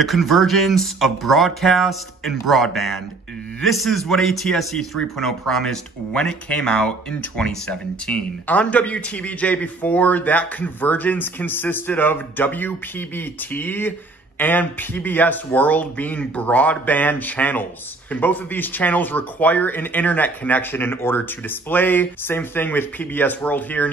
The convergence of broadcast and broadband. This is what ATSC 3.0 promised when it came out in 2017. On WTVJ before, that convergence consisted of WPBT and PBS World being broadband channels. And both of these channels require an internet connection in order to display. Same thing with PBS World here, and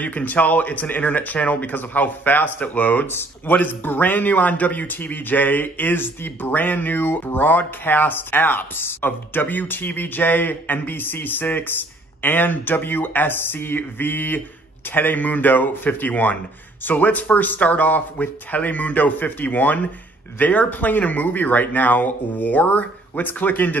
you can tell it's an internet channel because of how fast it loads. What is brand new on WTVJ is the brand new broadcast apps of WTVJ, NBC6, and WSCV Telemundo 51. So let's first start off with Telemundo 51. They are playing a movie right now, War. Let's click into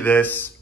this.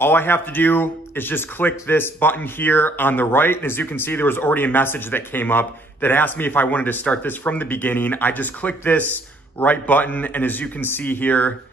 All I have to do is just click this button here on the right. And as you can see, there was already a message that came up that asked me if I wanted to start this from the beginning. I just click this right button. And as you can see here,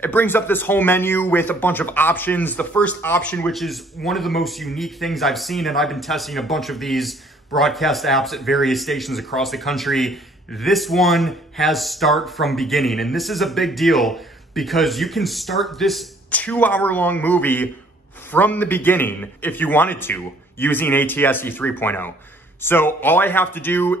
it brings up this whole menu with a bunch of options. The first option, which is one of the most unique things I've seen, and I've been testing a bunch of these broadcast apps at various stations across the country. This one has start from beginning, and this is a big deal because you can start this two hour long movie from the beginning if you wanted to using ATSC 3.0. So all I have to do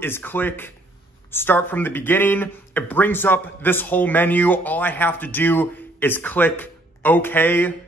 is click start from the beginning. It brings up this whole menu. All I have to do is click OK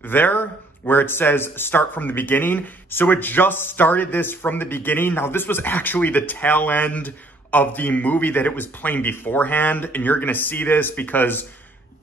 there where it says start from the beginning. So it just started this from the beginning. Now this was actually the tail end of the movie that it was playing beforehand. And you're gonna see this because,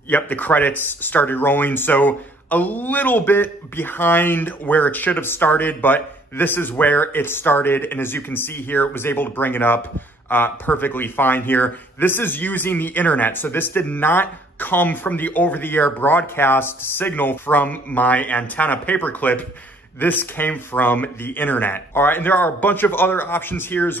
yep, the credits started rolling. So a little bit behind where it should have started, but this is where it started. And as you can see here, it was able to bring it up uh, perfectly fine here. This is using the internet. So this did not come from the over-the-air broadcast signal from my antenna paperclip. This came from the internet. All right, and there are a bunch of other options here as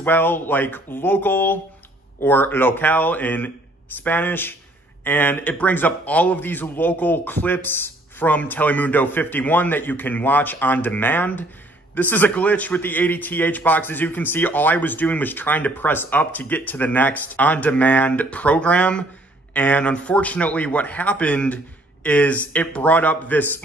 well, like local or local in Spanish. And it brings up all of these local clips from Telemundo 51 that you can watch on demand. This is a glitch with the ADTH box. As you can see, all I was doing was trying to press up to get to the next on-demand program. And unfortunately, what happened is it brought up this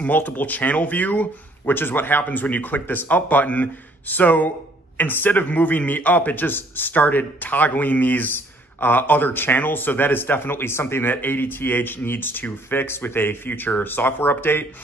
multiple channel view, which is what happens when you click this up button. So instead of moving me up, it just started toggling these uh, other channels. So that is definitely something that ADTH needs to fix with a future software update.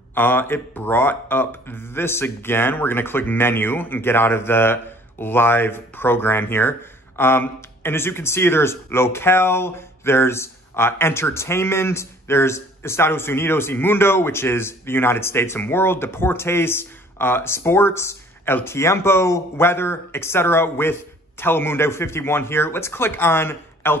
Uh, it brought up this again. We're gonna click menu and get out of the live program here. Um, and as you can see, there's local, there's uh, entertainment, there's Estados Unidos y Mundo, which is the United States and world, deportes, uh, sports, El Tiempo, weather, etc. with Telemundo 51 here. Let's click on El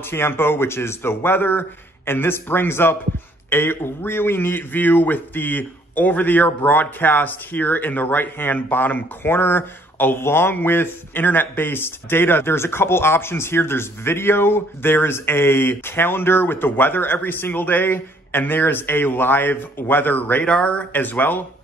Tiempo, which is the weather. And this brings up a really neat view with the over-the-air broadcast here in the right-hand bottom corner along with internet-based data. There's a couple options here. There's video, there's a calendar with the weather every single day, and there's a live weather radar as well.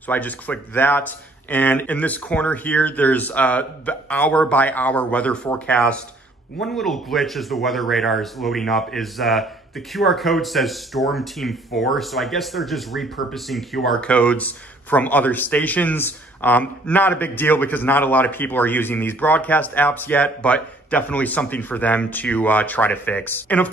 So I just clicked that. And in this corner here, there's uh, the hour by hour weather forecast. One little glitch as the weather radar is loading up is uh, the QR code says Storm Team 4. So I guess they're just repurposing QR codes from other stations. Um, not a big deal because not a lot of people are using these broadcast apps yet, but definitely something for them to uh, try to fix. And of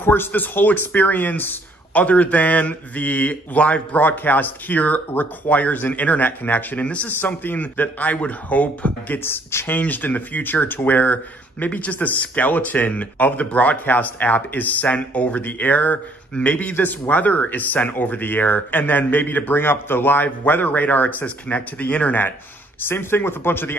course, this whole experience other than the live broadcast here requires an internet connection. And this is something that I would hope gets changed in the future to where maybe just a skeleton of the broadcast app is sent over the air. Maybe this weather is sent over the air. And then maybe to bring up the live weather radar, it says connect to the internet. Same thing with a bunch of the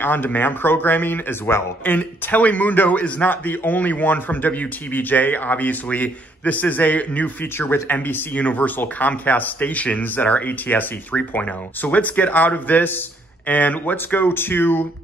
on-demand programming as well. And Telemundo is not the only one from WTVJ, obviously. This is a new feature with NBC Universal Comcast stations that are ATSC 3.0. So let's get out of this and let's go to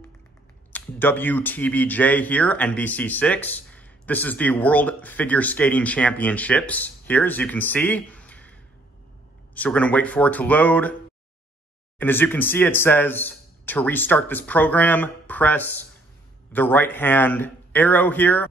WTVJ here, NBC6. This is the World Figure Skating Championships here, as you can see. So we're gonna wait for it to load. And as you can see, it says to restart this program, press the right hand arrow here.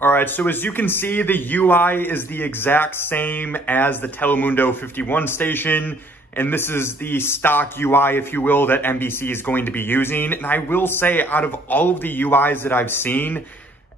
All right, so as you can see, the UI is the exact same as the Telemundo 51 station. And this is the stock UI, if you will, that NBC is going to be using. And I will say out of all of the UIs that I've seen,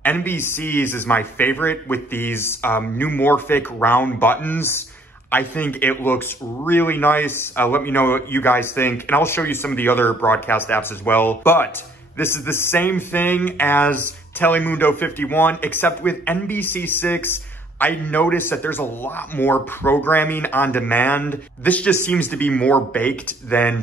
NBC's is my favorite with these um, neumorphic round buttons. I think it looks really nice. Uh, let me know what you guys think. And I'll show you some of the other broadcast apps as well. But this is the same thing as Telemundo 51, except with NBC6, I noticed that there's a lot more programming on demand. This just seems to be more baked than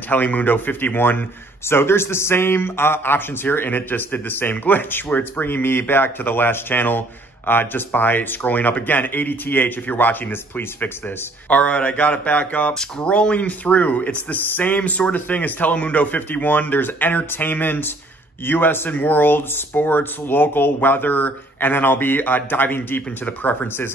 Telemundo 51. So there's the same uh, options here, and it just did the same glitch where it's bringing me back to the last channel uh, just by scrolling up. Again, ADTH, if you're watching this, please fix this. All right, I got it back up. Scrolling through, it's the same sort of thing as Telemundo 51. There's entertainment, US and world, sports, local, weather, and then I'll be uh, diving deep into the preferences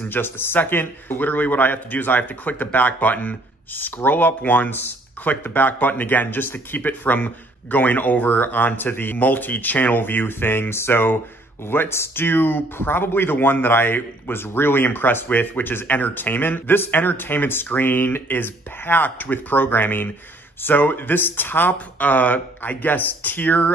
in just a second. Literally what I have to do is I have to click the back button, scroll up once, click the back button again just to keep it from going over onto the multi-channel view thing. So let's do probably the one that I was really impressed with, which is entertainment. This entertainment screen is packed with programming. So this top, uh, I guess, tier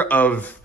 of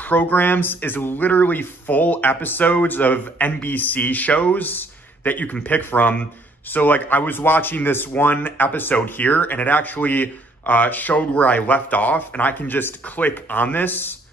programs is literally full episodes of NBC shows that you can pick from. So like I was watching this one episode here and it actually uh, showed where I left off and I can just click on this.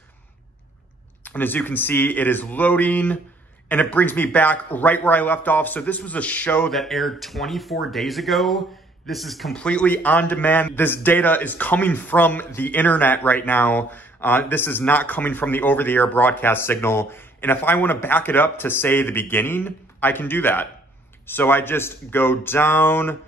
And as you can see, it is loading and it brings me back right where I left off. So this was a show that aired 24 days ago. This is completely on demand. This data is coming from the internet right now. Uh, this is not coming from the over-the-air broadcast signal. And if I want to back it up to say the beginning, I can do that. So I just go down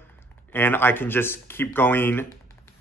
and I can just keep going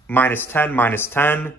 minus 10, minus 10.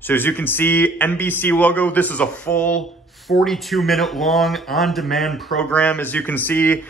So as you can see, NBC logo, this is a full 42 minute long on-demand program. As you can see,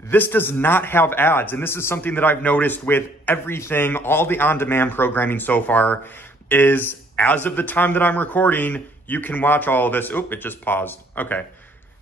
this does not have ads. And this is something that I've noticed with everything, all the on-demand programming so far is as of the time that I'm recording, you can watch all of this. Oop, it just paused. Okay.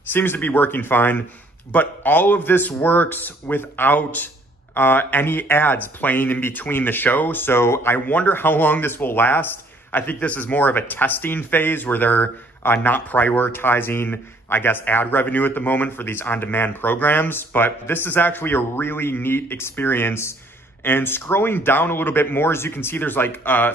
Seems to be working fine. But all of this works without uh, any ads playing in between the show. So I wonder how long this will last. I think this is more of a testing phase where they're uh, not prioritizing, I guess, ad revenue at the moment for these on-demand programs. But this is actually a really neat experience and scrolling down a little bit more, as you can see, there's like uh,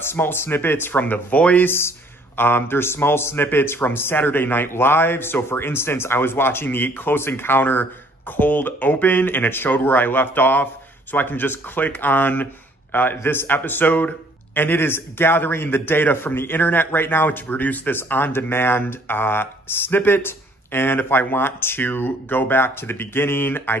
small snippets from The Voice. Um, there's small snippets from Saturday Night Live. So for instance, I was watching the Close Encounter cold open and it showed where I left off. So I can just click on uh, this episode and it is gathering the data from the internet right now to produce this on-demand uh, snippet. And if I want to go back to the beginning, I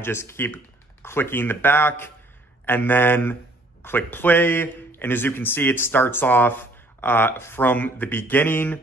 just keep clicking the back and then click play. And as you can see, it starts off uh, from the beginning.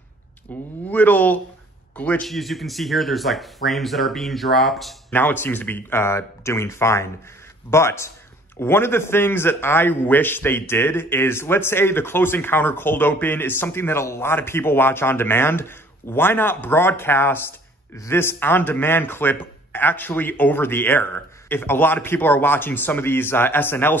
Little glitchy, as you can see here, there's like frames that are being dropped. Now it seems to be uh, doing fine. But one of the things that I wish they did is, let's say the Close Encounter Cold Open is something that a lot of people watch on demand. Why not broadcast this on-demand clip actually over the air? If a lot of people are watching some of these uh, SNL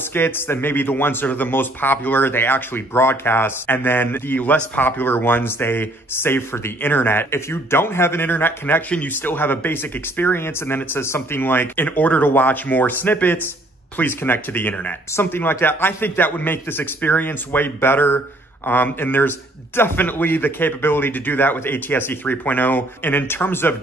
skits, then maybe the ones that are the most popular, they actually broadcast. And then the less popular ones, they save for the internet. If you don't have an internet connection, you still have a basic experience. And then it says something like, in order to watch more snippets, please connect to the internet. Something like that. I think that would make this experience way better. Um, and there's definitely the capability to do that with ATSC 3.0. And in terms of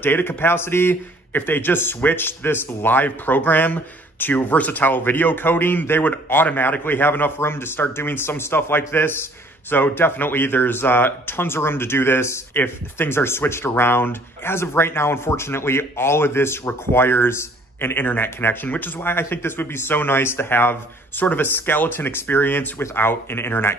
data capacity, if they just switched this live program to versatile video coding, they would automatically have enough room to start doing some stuff like this. So definitely there's uh, tons of room to do this if things are switched around. As of right now, unfortunately, all of this requires an internet connection, which is why I think this would be so nice to have sort of a skeleton experience without an internet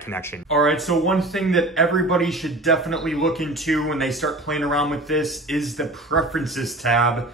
connection. All right, so one thing that everybody should definitely look into when they start playing around with this is the preferences tab.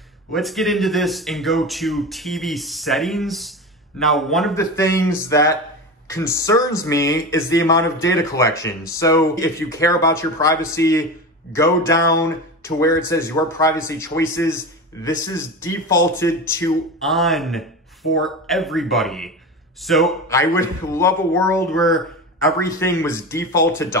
Let's get into this and go to TV settings. Now, one of the things that concerns me is the amount of data collection. So if you care about your privacy, go down to where it says your privacy choices. This is defaulted to on for everybody. So I would love a world where everything was defaulted to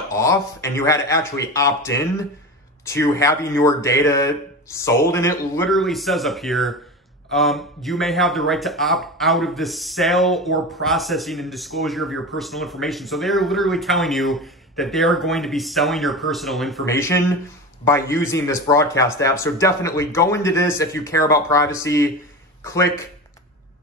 off and you had to actually opt in to having your data sold. And it literally says up here, um, you may have the right to opt out of the sale or processing and disclosure of your personal information. So they're literally telling you that they are going to be selling your personal information by using this broadcast app. So definitely go into this if you care about privacy, click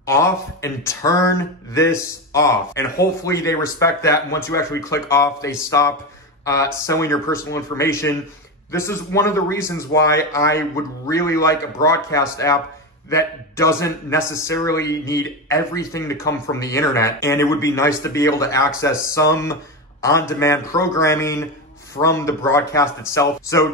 off and turn this off. And hopefully they respect that. And once you actually click off, they stop uh, selling your personal information. This is one of the reasons why I would really like a broadcast app that doesn't necessarily need everything to come from the internet. And it would be nice to be able to access some on-demand programming from the broadcast itself. So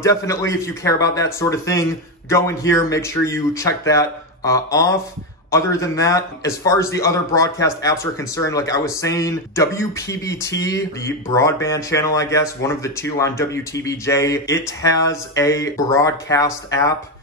definitely if you care about that sort of thing, go in here, make sure you check that uh, off. Other than that, as far as the other broadcast apps are concerned, like I was saying, WPBT, the broadband channel, I guess, one of the two on WTVJ, it has a broadcast app.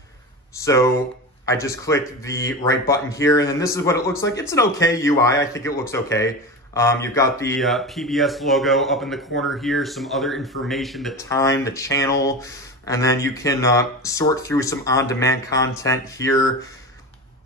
So I just click the right button here, and then this is what it looks like. It's an okay UI. I think it looks okay. Um, you've got the uh, PBS logo up in the corner here, some other information, the time, the channel, and then you can uh, sort through some on-demand content here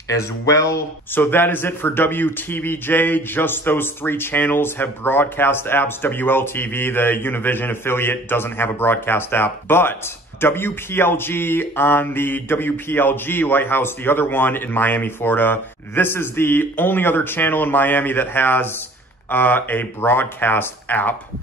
as well. So that is it for WTVJ. Just those three channels have broadcast apps. WLTV, the Univision affiliate, doesn't have a broadcast app. But WPLG on the WPLG Lighthouse, the other one in Miami, Florida. This is the only other channel in Miami that has uh, a broadcast app.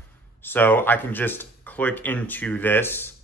So I can just click into this.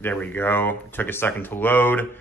There we go. It took a second to load.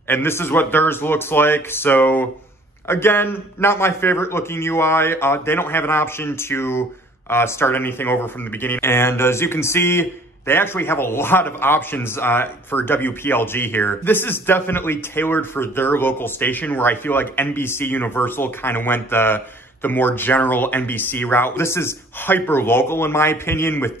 And this is what theirs looks like. So again, not my favorite looking UI. Uh, they don't have an option to uh, start anything over from the beginning. And as you can see, they actually have a lot of options uh, for WPLG here. This is definitely tailored for their local station where I feel like NBC Universal kind of went the, the more general NBC route. This is hyper local in my opinion with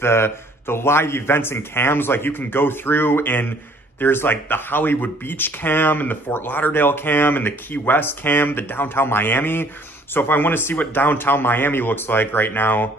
the, the live events and cams. Like you can go through and there's like the Hollywood Beach cam and the Fort Lauderdale cam and the Key West cam, the downtown Miami. So if I want to see what downtown Miami looks like right now,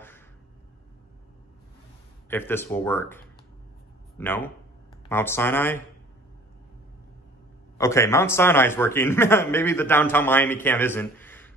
if this will work. No? Mount Sinai? Okay, Mount Sinai is working. Maybe the downtown Miami cam isn't.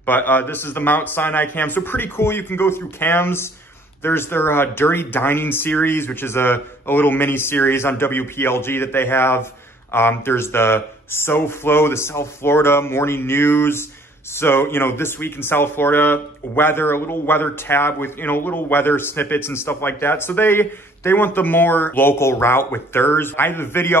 But uh, this is the Mount Sinai cam. So pretty cool. You can go through cams. There's their uh, Dirty Dining series, which is a, a little mini series on WPLG that they have. Um, there's the SoFlo, the South Florida morning news. So, you know, this week in South Florida, weather, a little weather tab with, you know, little weather snippets and stuff like that. So they they want the more local route with theirs. I have a video,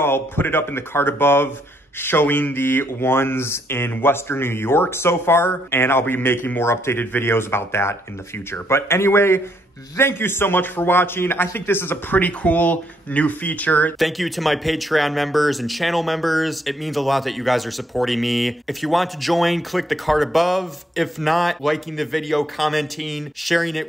I'll put it up in the card above, showing the ones in Western New York so far, and I'll be making more updated videos about that in the future. But anyway, Thank you so much for watching. I think this is a pretty cool new feature. Thank you to my Patreon members and channel members. It means a lot that you guys are supporting me. If you want to join, click the card above. If not, liking the video, commenting, sharing it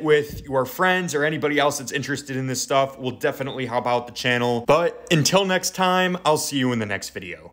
with your friends or anybody else that's interested in this stuff will definitely help out the channel. But until next time, I'll see you in the next video.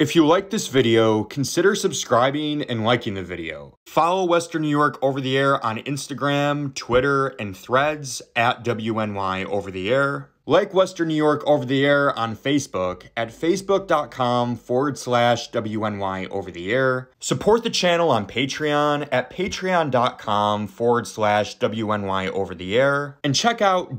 If you like this video, consider subscribing and liking the video. Follow Western New York Over the Air on Instagram, Twitter, and threads at WNY Over the Air. Like Western New York Over the Air on Facebook at facebook.com forward slash WNY Over the Air. Support the channel on Patreon at patreon.com forward slash WNY Over the Air. And check out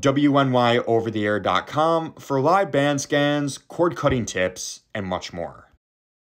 WNYOvertheair.com for live band scans, cord cutting tips, and much more.